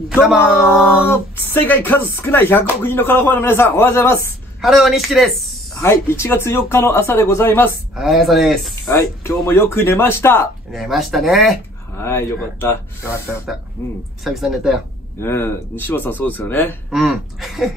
どうもー世界数少ない100億人のカラファンの皆さん、おはようございます。ハロー、西木です。はい、1月4日の朝でございます。はい、朝です。はい、今日もよく寝ました。寝ましたね。はい、よかった。よかったよかった。うん。久々に寝たよ。うん、西本さんそうですよね。うん。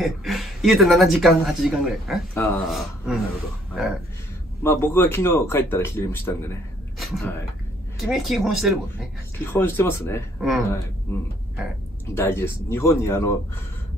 言うと7時間、8時間ぐらいかな。ああ、うんなるほど。はいはいまあ僕は昨日帰ったら昼寝もしたんでね。はい。君基本してるもんね。基本してますね。うんはい。うん。はい。大事です。日本にあの、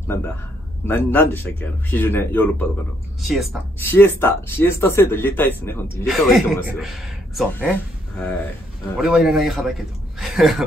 なんだ、な、なんでしたっけ？あの、昼寝、ヨーロッパとかの。シエスタ。シエスタ、シエスタ制度入れたいですね、本当に。入れた方がいいと思いますよ。そうね。はい。うん俺はいらない派だけど。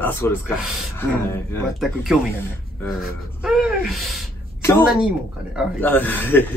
あ、そうですか。うはいん。全く興味がない。うん。そんなにいいもんかね。あ、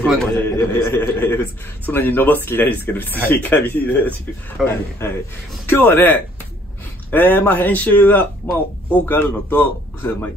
ごめんごめんそんなに伸ばす気ないですけど、別に一回見ていいい。はい。今日はね、えー、まあ編集が、まあ多くあるのと、まあ、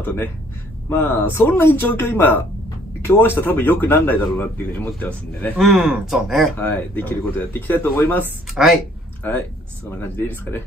あとね、まあ、そんなに状況今、今日明日多分良くなんないだろうなっていうふうに思ってますんでね。うん、そうね。はい。できることやっていきたいと思います。はい。はい。そんな感じでいいですかね。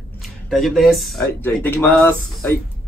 大丈夫です。はい。じゃあ行ってきます。はい。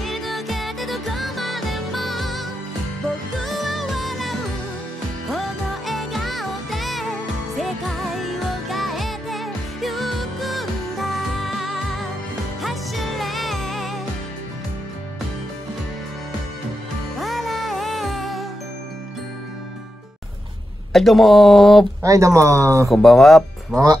はい、どうもはい、どうもー。こんばんは。こんばんは。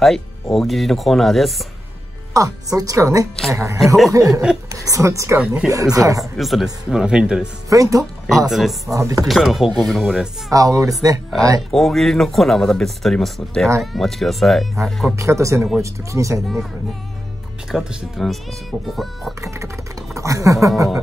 はい。大喜利のコーナーです。あ、そっちからね。はいはいはい。そっちからね。いや、嘘です。嘘です。今のはフェイントです。フェイント？フェイントです。あ、びっくりし今日た。の報告の方です。あ、おですね。はい。大喜利のコーナーはまた別で撮りますので、はいお待ちください。はい。これピカッとしてるの、これちょっと気にしないでね、これね。ピカッとしてって何ですか？ここ、これ、これ、ピカピカピカピカピカ。あー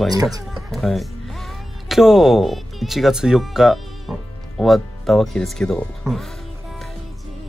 まあいい。はい。今日、1月4日、終わったわけですけど、うん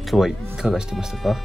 今日はいかがしてましたか？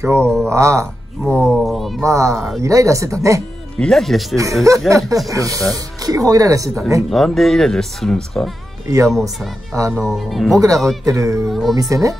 今日は、もう、まあ、イライラしてたね。イライラしてる、イライラしてまし 基本イライラしてたた、ね。なんでイライラするんですか、いや、もうさ、あの、うん僕らが売ってるお店ね。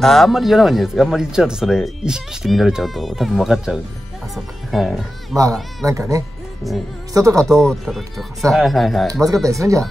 ああんまり言わないんですあんまり言っちゃうとそれ意識して見られちゃうと多分分かっちゃうんで。あ、そうか。はい。まあ、なんかね、うん人とか通った時とかさ、はいはいはい。まずかったりするんじゃ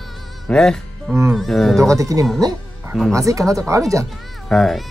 ん。ね。うん。うん動画的にもね、うんまずいかなとかあるじゃん。はい。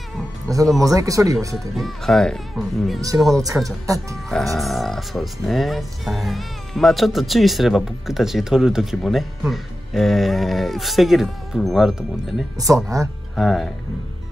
うんそのモザイク処理をしててね、はい。うんうん死ぬほど疲れちゃったっていう話です。ああ、そうですね。はいまあちょっと注意すれば僕たち撮る時もね、うん。えー、防げる部分はあると思うんでね。そうな。はい。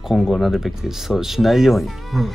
今後なるべくそうしないように、うん。うん。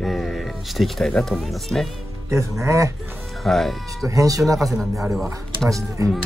えー、していきたいなと思いますね。ですね。はい。ちょっと編集泣かせなんで、あれは。マジで。うん。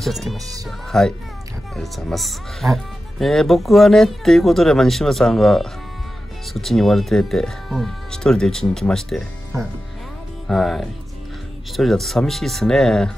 気をつけましょう。はい。ありがとうございます。はい。えー、僕はね、っていうことで、まあ、西村さんがそっちに追われてて、うん。一人でうちに来まして、はい。はい。一人だと寂しいですね。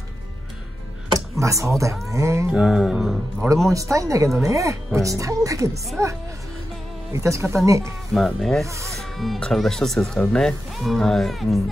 まあそうだよね。うん。うん。俺もしたいんだけどね。うん打ちたいんだけどさ。致し方ねまあね、うん体一つですからね。うんはい。うん。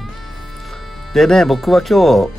でね、僕は今日、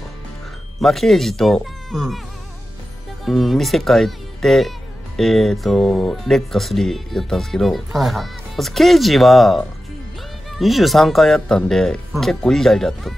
まあ、刑事と、うん。うん、店帰って、えっ、と、劣化3やったんですけど、はいはい。まず刑事は23回やったんで、うん結構いいイライラだったと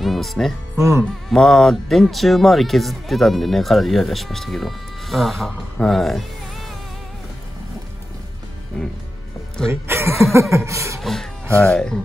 思いますね。うん。まあ、電柱周り削ってたんでね、かなりイライラしましたけど。あはは。はい。うん。え？はい。うん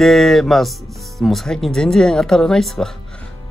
で、まあ、すもう最近全然当たらないっすわ。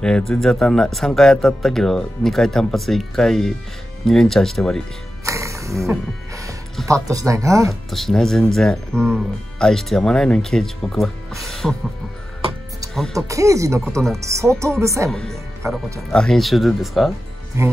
えー全然当たらない。3回当たったけど、2回単発、1回2連チャンして終わり。うん。パッとしないなパッ。としない、全然。うん。愛してやまないのに、刑事、僕は。ほんと、刑事のことになると相当うるさいもんね。カラコちゃんが。あ、編集ですか？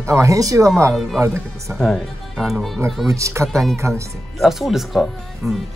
あ編集はまあ、あれだけどさ。はい。あの、なんか打ち方に関して。あ、そうですか。うん。うん。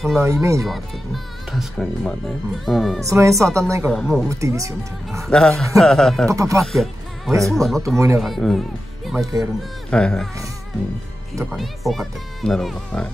そんなイメージはあるけどね。確かに、まあね。うん。その演奏当たんないからもう打っていいですよ、みたいな。あパッパッパってやって。はいそうなの？と思いながらうん。毎回やるんだはいはいはい。とかね、多かったり。うん。なるほど。はい。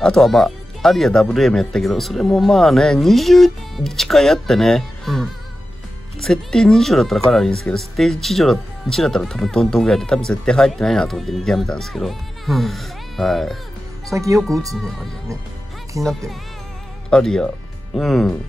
あとはまあ、アリア WM やったけど、それもまあね、21回やってね、うん。設定2以上だったらかなりいいんですけど、設定1以上だ ,1 だったら多分トントンぐらいで、多分設定入ってないなと思って見極めたんですけど、うん。はい。最近よく打つね、あれだね。気になってる。アリア。うん。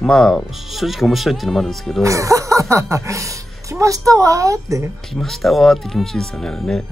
まあ、正直面白いっていうのもあるんですけど、来ましたわーって。ね。来ましたわーって気持ちいいですよね、あれね。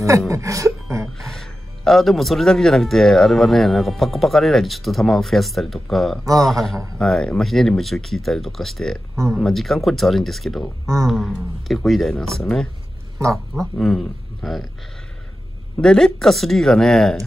うん。う んあ、でもそれだけじゃなくて、あれはね、なんかパカパカレラでちょっと球を増やせたりとか、ああ、はいはい。はい。まあ、ひねりも一応聞いたりとかして、うんまあ、時間効率悪いんですけど、うん。結構いい台なんですよね。なるほどな。うん。はい。で、レッカ3がね、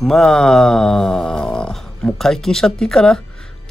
まあ、もう解禁しちゃっていいかな。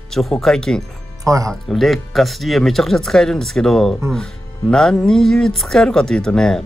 情報解禁。はいはい。レッカ3はめちゃくちゃ使えるんですけど、うん。うん。何故使えるかというとね、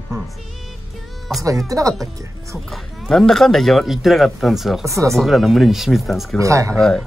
あ、そっか、言ってなかったっけ？そうか。なんだかんだ言ってなかったんですよ。僕らの胸に秘めてたんですけど、はいはい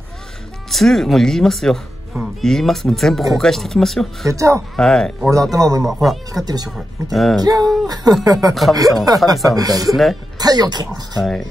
2、もう言いますよ。うん。言います。もう全部公開していきますよ。やっちゃおう。はい。俺の頭も今、ほら、光ってるでしょ、これ。見て。うんキラーン 神様、神様みたいですね。太陽剣はい。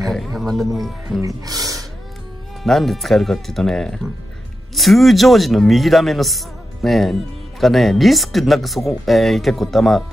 はい。まあ、なんでもいい。うん。なんで使えるかっていうとね、通常時の右ダメのす、ね、がね、リスクなくそこ、えー結構たま、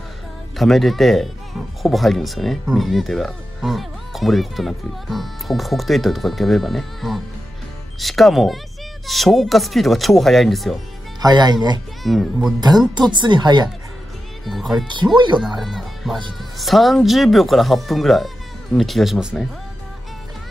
ためれて、ほぼ入るんですよね、うん右に手が。うん。うん。こぼれることなく。北北斗エイトとか比べればね。うん。しかも、消化スピードが超速いんですよ。早いね。うん。もうダントツに早い。あれ、キモいよな、あれな。マジで。30秒から8分ぐらいの気がしますね。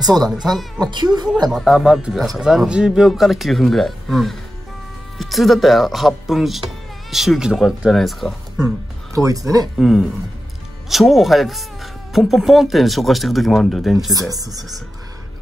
そうだね。三まあ、9分ぐらい待った。あ、待ってください。確かに30秒から9分ぐらい。うん。普通だったら8分周期とかじゃないですか。うん。統一でね。うん。超速く、ポンポンポンって消化していく時もあるんだよ、電柱で。そうそうそう。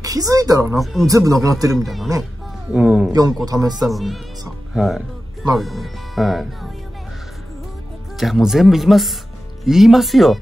気づいたらな、うん全部なくなってるみたいなね。うん。4個貯めてたのにさ、はい。なるよね。はい。じゃあもう全部言います。言いますよ。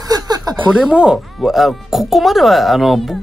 これも、あここまでは、あの、僕、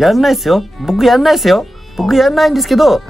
やんないですよ。僕やんないですよ。僕やんないんですけど、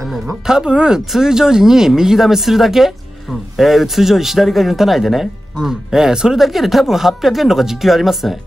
多分、通常時に右ダメするだけ、うん。えー通常時左側に打たないでね。うん。えーそれだけで多分800円とか時給ありますね。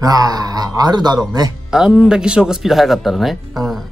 ああ、あるだろうね。あんだけ消化スピード速かったらね。うん。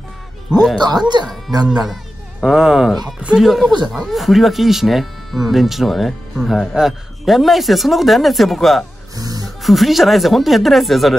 もっとあんじゃない、なんなら。うん。振800り円どこわじゃない？よ。振り分けいいしね。うん電池の方がね。うんはい。あ、やんないですよ。そんなことやんないですよ、僕は。ふ振りじゃないですよ。本当にやってないですよ、それ。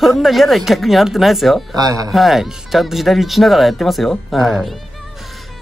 そんな嫌な客になってないですよ。はいはいはい。はい。ちゃんと左打ちながらやってますよ。はい。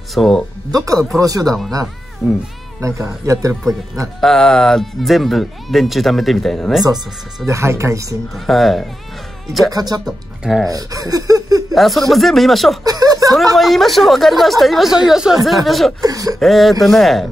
そどっかのプロ集団はな、う。うん。なんかやってるっぽいけどな。あー、全部電柱貯めてみたいなね。そうそうそう。で、徘徊してみたいな。はい。一回勝っちゃったもんな。はい。あ、それも全部言いましょう。それも言いましょう。わかりました。言いましょう、言いましょう。全部言いましょう。えーとね、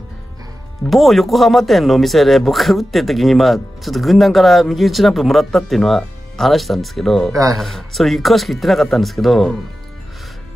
某横浜店のお店で僕が打ってる時に、まあ、ちょっと軍団から右打ちランプもらったっていうのは話したんですけど、はいはいはい。それ詳しく言ってなかったんですけど、うん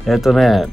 えーとね、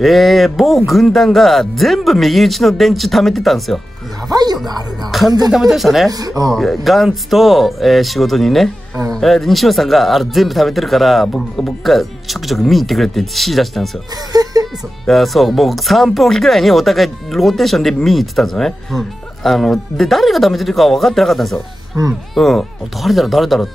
えー、某軍団が全部右打ちの電池貯めてたんですよ。やばいよな、あれな。完全に貯めてましたね。うんガンツと、えー仕事にね。うんえーで西村さんがあれ全部食べてるから僕僕がちょくちょく見に行ってくれって指示出してたんですよ そうそうもう3分おきぐらいにお互いローテーションで見に行ってたんですよねうん。あので誰が食べてるかは分かってなかったんですようん。うん誰だろう誰だろうっ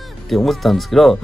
て思ってたんですけど、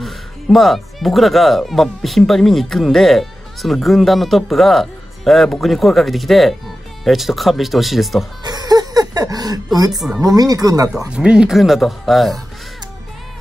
まあ僕らが、まあ、頻繁に見に行くんでその軍団のトップが、えー僕に声かけてきて、えーちょっと勘弁してほしいですと 打つな。もう見に来んなと。見に来るんだとは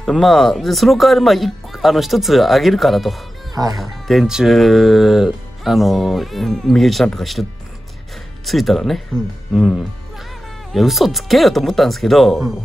いまあでその代わりまああの一つあげるからとはいはい。電柱あの右打ちランプがしてついたらねうん。うんいや嘘つけよと思ったんですけど、うん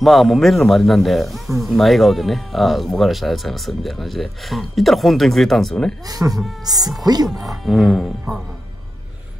まあもうめるのもあれなんで、うん。まあ笑顔でね「ああ分かりましたありがとうございます」みたいな感じで、言ったら本当にくれたんですよね。すごいよな。うん。うん。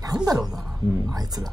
なんだろうな、うん。あいつら。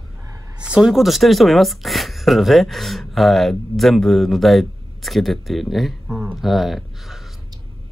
そういうことしてる人もいます からね、はい。全部の台つけてっていうね。うん。はい。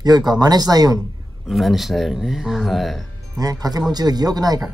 良いか、真似しないように。何しないようにね、うん。はい。ね、掛け持ちが良くないから。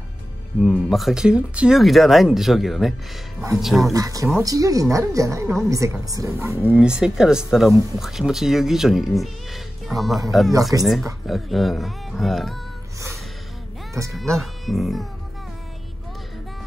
うん。まあ掛け打ち遊戯ではないんでしょうけどね。まあ、一応。でも掛け持ち遊戯になるんじゃないの？店からすれば。店からしたら掛け持ち遊戯以上にあ、まあ、あるんですよね。悪質か。うん。は確かにな。い、うん、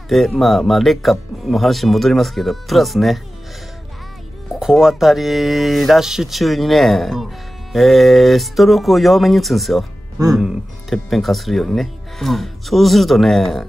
でまあまあ劣化の話に戻りますけどプラスね小当たりラッシュ中にね、うん。えーストロークを弱めに打つんですよ、うんてっぺんかするようにねうん。そうするとね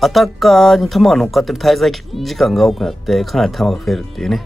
アタッカーに球が乗っかってる滞在時間が多くなってかなり球が増えるっていうね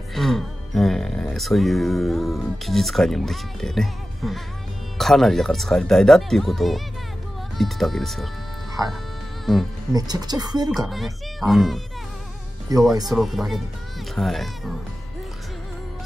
うん。えーそういう記述会にもできてねうん。かなりだから使いたいだっていうことを言ってたわけですよはい。うんめちゃくちゃ増えるからね。うあの、ん弱いストロークだけで。はい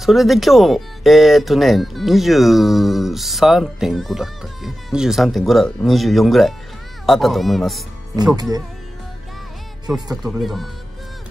それで今日えっ、とね23.5だったっけ？23.5だ24ぐらいあったと思います、うん。表記で？表記獲得でどんな？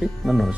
え？何の話？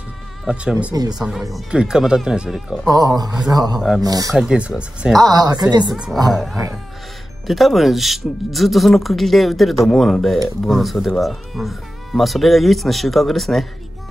あ違います。今23から4。日一回も当たってないですよレッカーは。ああ、じゃあ。あの回転数が1000円ああ、回転数か。はいはい。はい。で多分しずっとその釘で打てると思うので僕の予想では、うまあそれが唯一の収穫ですね。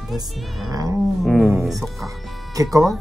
ん。ですね。ん。そっか。結果は？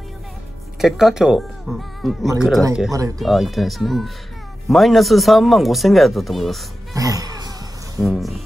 結果今うん。まい。いくらだっけ？ま。あ言ってないですね、うん。マイナス3万5千ぐらいだったと思います。うん。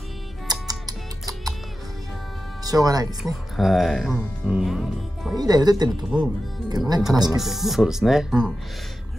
しょうがないですね。はい、うん。うん。まあ、いい台打ててると思うけどね、悲しくて、ね。そうですね。うん。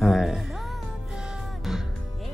はい。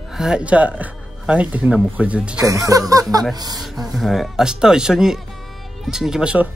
はいじゃあはいってふうなもうこれで出ちゃいましたけど僕もね、はい、明日は一緒にうちに行きましょう。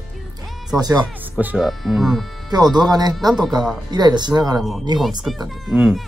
そうしよ少しは。うん。今日動画ね、なんとかイライラしながらも2本作ったんで。うん、うん。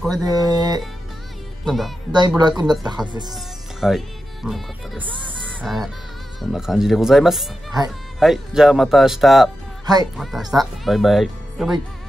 これで、なんだ、だいぶ楽になったはずです。はいうん。よかったですはい。そんな感じでございますはい。はいじゃあまた明日はい。また明日。バイバイバイバイ。